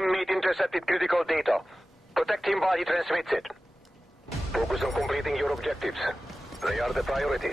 teammate intercepted critical data. Protect him while he transmits it. Focus on completing your objectives. They are the priority.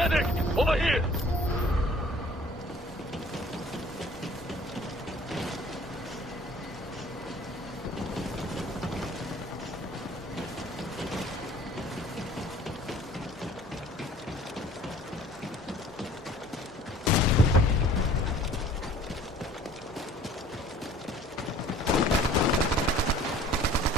Medic! Over here!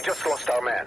We just lost our man.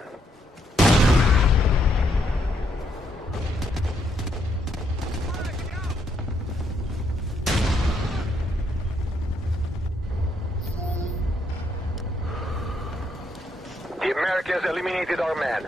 Americans eliminated our man.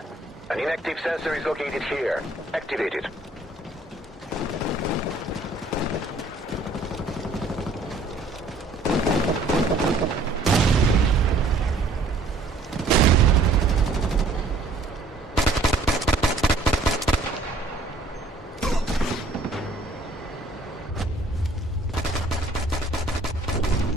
An inactive sensor is located here. Activate it.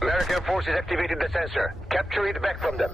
American forces activated the sensor. Capture it back from them.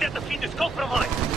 Get the feed is compromised!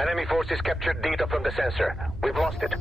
Enemy forces captured data from the sensor. We've lost it.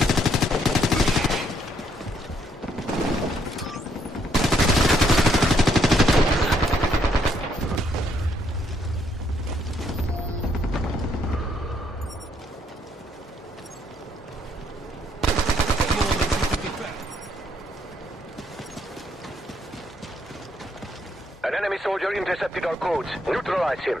An enemy soldier intercepted our codes. Neutralize him.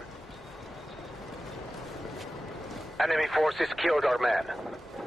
Enemy forces killed our man.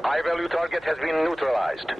High-value target has been neutralized.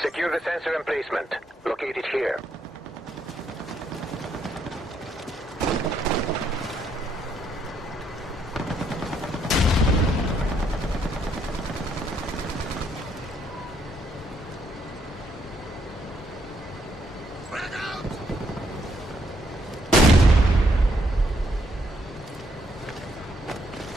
Secure the sensor emplacement. Locate it here.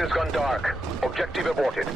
Sensor's gone dark. Objective aborted.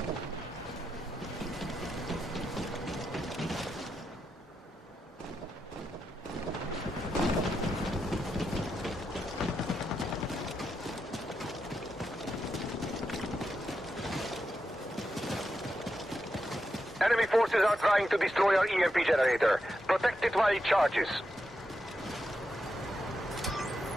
Enemy forces are trying to destroy our EMP generator. Protect it while it charges.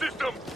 system!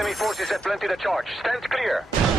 Enemy forces have planted a charge. Stand clear.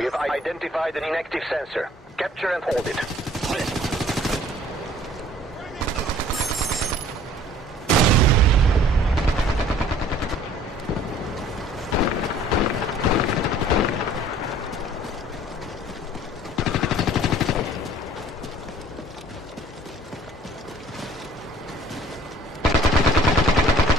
We have identified an inactive sensor. Capture and hold it.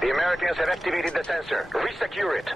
The Americans have activated the sensor. Resecure it.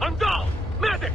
I'm down! Medic!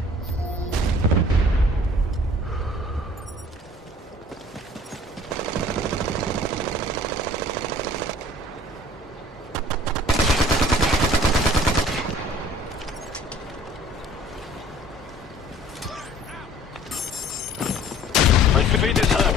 My feet is hurt.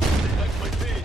Protect my feet.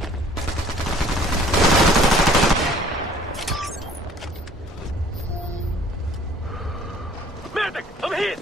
Medic! I'm hit!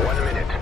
One minute.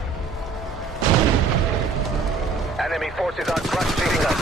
Enemy forces are crushing us.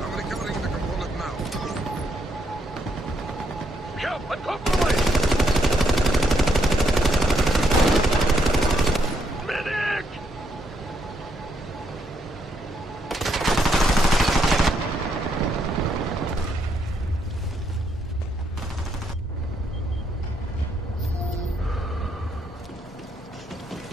I'm recovering the component now. Help! I'm compromised!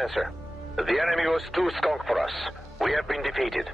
Sensor. The enemy was too strong for us. We have been defeated.